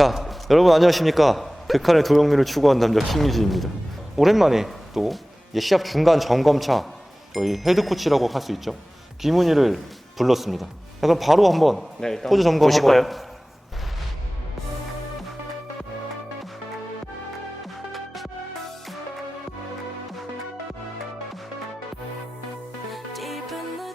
자, 여러분 안녕하십니까? 극한의 도형미를 추구한 남자 킹유진입니다. 오랜만에 또 이제 시합 중간 점검차 저희 헤드 코치라고 할 수 있죠. 김훈이를 불렀습니다. 자, 그럼 바로 한번 네, 일단 포즈 점검 보실까요? 한번.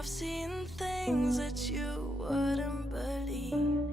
I've seen things that you wouldn't believe.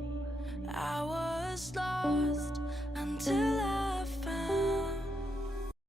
I was lost until I found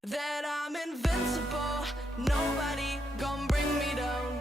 that I'm invincible. Nobody gonna bring me down.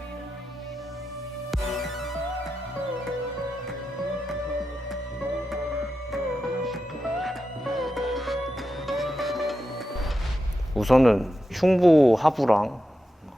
우선은 흉부 하부랑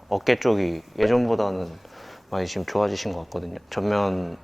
어깨 쪽이 예전보다는 많이 지금 좋아지신 것 같거든요. 전면의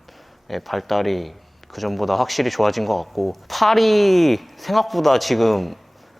발달이 그 전보다 확실히 좋아진 것 같고 팔이 생각보다 지금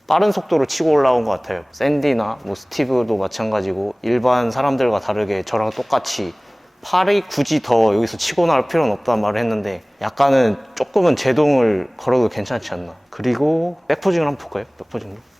빠른 속도로 치고 올라온 것 같아요. 샌디나 뭐 스티브도 마찬가지고 일반 사람들과 다르게 저랑 똑같이 팔이 굳이 더 여기서 치고 나올 필요는 없단 말을 했는데 약간은 조금은 제동을 걸어도 괜찮지 않나. 그리고 백포징을 한번 볼까요? 백포징도.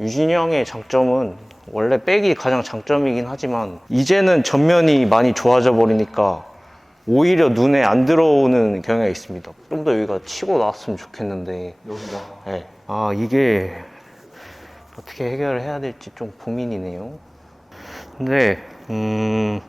유진이 형의 장점은 원래 백이 가장 장점이긴 하지만 이제는 전면이 많이 좋아져 버리니까 오히려 눈에 안 들어오는 경향이 있습니다. 좀 더 여기가 치고 나왔으면 좋겠는데 여기가 네. 아 이게 어떻게 해결을 해야 될지 좀 고민이네요. 근데 음,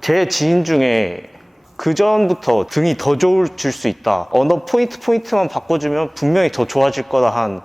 제 지인 중에 그 전부터 등이 더 좋아질 수 있다. 언어 포인트 포인트만 바꿔주면 분명히 더 좋아질 거다 한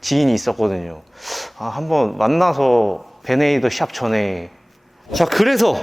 지인이 있었거든요. 아 한번 만나서 베네이더 샵 전에 자, 그래서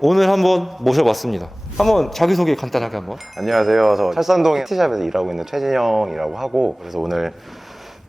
오늘 한번 모셔봤습니다. 한번 자기소개 간단하게 한번. 안녕하세요. 저 철산동 티샵에서 일하고 있는 최진영이라고 하고 그래서 오늘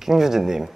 킹유진님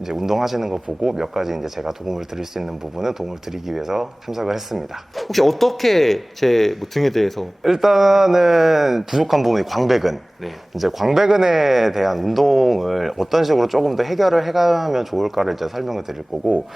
이제 운동하시는 거 보고 몇 가지 이제 제가 도움을 드릴 수 있는 부분은 도움을 드리기 위해서 참석을 했습니다. 혹시 어떻게 제 뭐 등에 대해서 일단은 부족한 부분이 광배근. 네. 이제 광배근에 대한 운동을 어떤 식으로 조금 더 해결을 해가면 좋을까를 이제 설명을 드릴 거고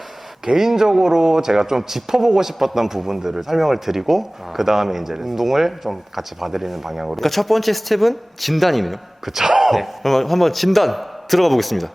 개인적으로 제가 좀 짚어보고 싶었던 부분들을 설명을 드리고 그 다음에 이제 운동을 좀 같이 봐드리는 방향으로. 그러니까 첫 번째 스텝은 진단이네요. 그쵸. 그럼 한번 진단 들어가 보겠습니다.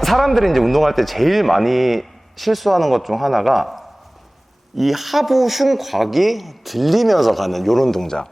사람들이 이제 운동할 때 제일 많이 실수하는 것 중 하나가 이 하부 흉곽이 들리면서 가는 이런 동작.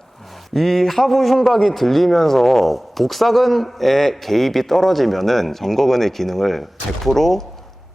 이 하부 흉곽이 들리면서 복사근의 개입이 떨어지면은 정거근의 기능을 100%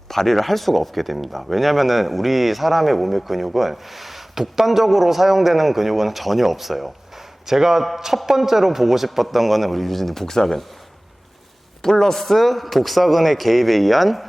발휘를 할 수가 없게 됩니다. 왜냐면은 우리 사람의 몸의 근육은 독단적으로 사용되는 근육은 전혀 없어요. 제가 첫 번째로 보고 싶었던 거는 우리 유진이 복사근. 플러스 복사근의 개입에 의한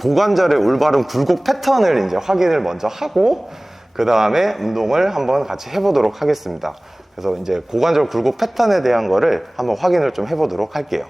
고관절의 올바른 굴곡 패턴을 이제 확인을 먼저 하고 그 다음에 운동을 한번 같이 해보도록 하겠습니다. 그래서 이제 고관절 굴곡 패턴에 대한 거를 한번 확인을 좀 해보도록 할게요.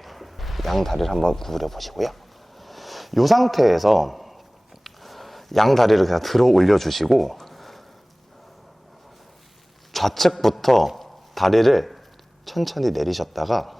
양 다리를 한번 구부려 보시고요. 이 상태에서 양 다리를 그냥 들어 올려 주시고 좌측부터 다리를 천천히 내리셨다가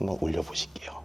한번 올려 보실게요.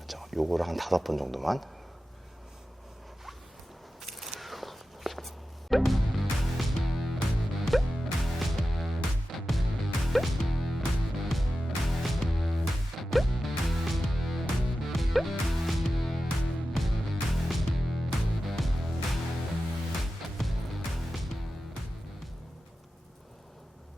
그죠? 요거를 한 다섯 번 정도만.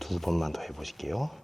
두 번만 더 해보실게요.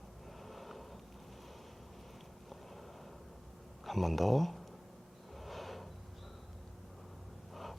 한 번 더.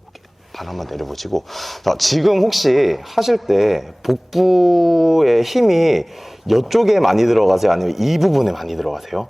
오케이. 발 한번 내려보시고. 자, 지금 혹시 하실 때 복부의 힘이 이쪽에 많이 들어가세요? 아니면 이 부분에 많이 들어가세요?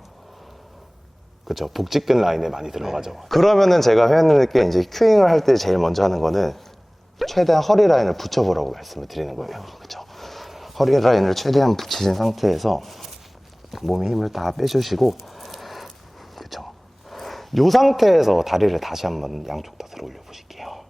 그죠. 복직근 라인에 많이 들어가죠. 그러면은 제가 회원님들께 이제 큐잉을 할 때 제일 먼저 하는 거는 최대한 허리 라인을 붙여보라고 말씀을 드리는 거예요. 그죠. 허리 라인을 최대한 붙이신 상태에서 몸에 힘을 다 빼주시고. 요 상태에서 다리를 다시 한번 양쪽 다 들어 올려 보실게요.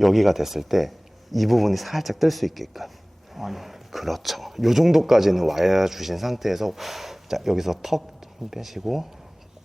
여기가 됐을 때 이 부분이 살짝 뜰 수 있게끔. 그렇죠. 요 정도까지는 와야 주신 상태에서 자, 여기서 턱힘 빼시고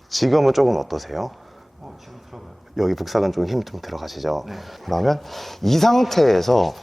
지금은 조금 어떠세요? 어, 지금 들어가요. 여기 복사근 쪽에 힘 좀 들어가시죠? 네. 그러면 이 상태에서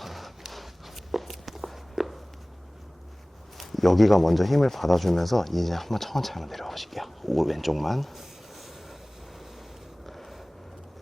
여기가 먼저 힘을 받아주면서 이제 한번 천천히 한번 내려가 보실게요. 오, 왼쪽만.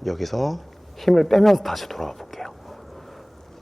여기서 힘을 빼면서 다시 돌아가 볼게요.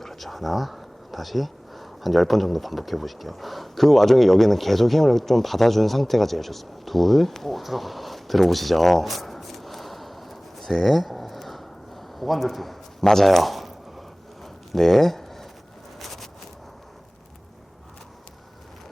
그렇죠. 하나, 다시 한 10번 정도 반복해 보실게요. 그 와중에 여기는 계속 힘을 좀 받아주는 상태가 제일 좋습니다. 둘, 오, 들어가. 들어보시죠. 셋, 고관절 쪽. 맞아요. 네.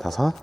다섯.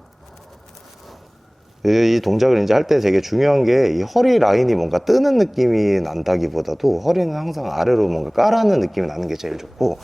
이이 동작을 이제 할 때 되게 중요한 게 이 허리 라인이 뭔가 뜨는 느낌이 난다기보다도 허리는 항상 아래로 뭔가 깔아는 느낌이 나는 게 제일 좋고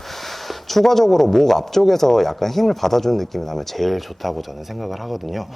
추가적으로 목 앞쪽에서 약간 힘을 받아주는 느낌이 나면 제일 좋다고 저는 생각을 하거든요.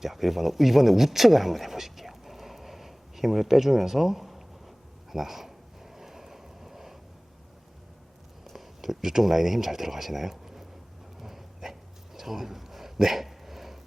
자, 이번에, 이번에 우측을 한번 해보실게요. 힘을 빼주면서 하나, 둘, 이쪽 라인에 힘 잘 들어가시나요? 네. 자, 네.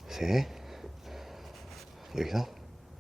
셋. 여기서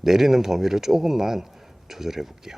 내리는 범위를 조금만 조절해 볼게요.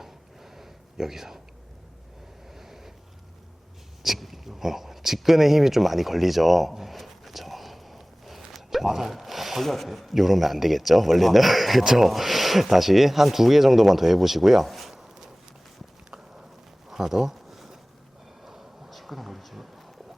여기서. 직, 어, 직근의 힘이 좀 많이 걸리죠. 그렇죠. 맞아요. 걸려야 돼요. 요러면 안 되겠죠, 원래는. 그렇죠. 다시 한 두 개 정도만 더 해보시고요. 하나 더. 시끄러 걸리죠.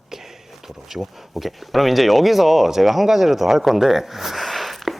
오케이 돌아오시고 오케이 그럼 이제 여기서 제가 한 가지를 더 할 건데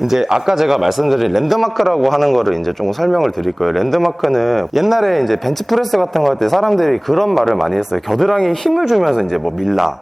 이제 아까 제가 말씀드린 랜드마크라고 하는 거를 이제 좀 설명을 드릴 거예요. 랜드마크는 옛날에 이제 벤치프레스 같은 거 할 때 사람들이 그런 말을 많이 했어요. 겨드랑이에 힘을 주면서 이제 뭐 밀라.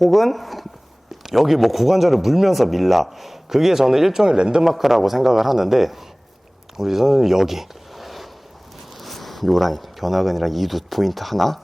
혹은 여기 뭐 고관절을 물면서 밀라. 그게 저는 일종의 랜드마크라고 생각을 하는데 우리 선생님 여기 요 라인 견학근이랑 이두 포인트 하나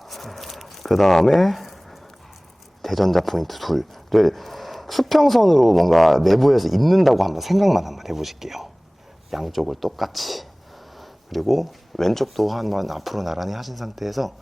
그 다음에 대전자 포인트 둘을 수평선으로 뭔가 내부에서 있는다고 한번 생각만 한번 해보실게요. 양쪽을 똑같이. 그리고 왼쪽도 한번 앞으로 나란히 하신 상태에서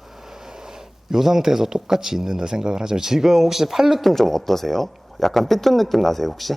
이 상태에서 똑같이 있는다 생각을 하시면 지금 혹시 팔 느낌 좀 어떠세요? 약간 삐뚤 느낌 나세요 혹시?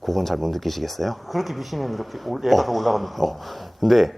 그건 잘 못 느끼시겠어요? 그렇게 미시면 이렇게 올- 얘가 더 올라가는 거. 어. 근데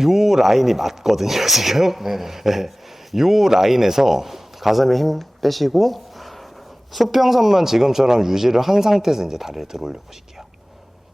요 라인이 맞거든요, 지금. 네네. 네. 요 라인에서 가슴에 힘 빼시고 수평선만 지금처럼 유지를 한 상태에서 이제 다리를 들어 올려 보실게요.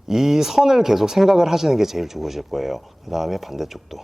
이 선을 계속 생각을 하시는 게 제일 좋으실 거예요. 그 다음에 반대쪽도.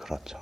그렇죠.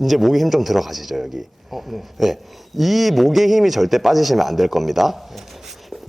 이제 목에 힘 좀 들어가시죠, 여기. 어, 네. 네. 이 목에 힘이 절대 빠지시면 안 될 겁니다.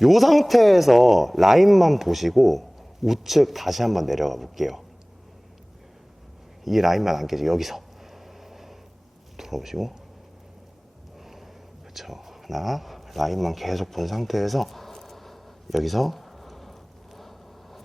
이 상태에서 라인만 보시고 우측 다시 한번 내려가 볼게요. 이 라인만 안 깨지고 여기서 돌아보시고 그렇죠. 하나 라인만 계속 본 상태에서 여기서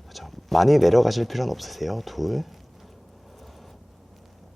그렇죠. 많이 내려가실 필요는 없으세요. 둘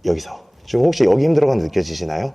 여기서 지금 혹시 여기 힘 들어가는 거 느껴지시나요?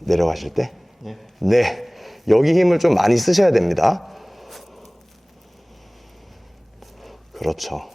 내려가실 때? 네. 네. 여기 힘을 좀 많이 쓰셔야 됩니다. 그렇죠.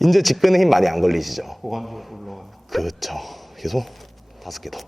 이제 직근에 힘 많이 안 걸리시죠? 고관절 올라가요. 그렇죠. 계속 다섯 개 더.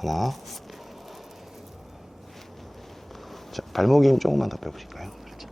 하나. 자, 발목에 힘 조금만 더 빼보실까요? 그렇죠.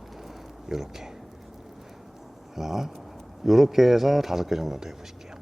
요렇게. 하나. 요렇게 해서 다섯 개 정도 더 해보실게요.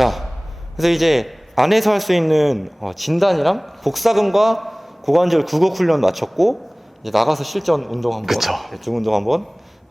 자, 그래서 이제 안에서 할 수 있는 어, 진단이랑 복사근과 고관절 구급 훈련 마쳤고 이제 나가서 실전 운동 한번, 그쵸. 중 운동 한번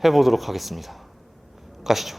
해보도록 하겠습니다. 가시죠.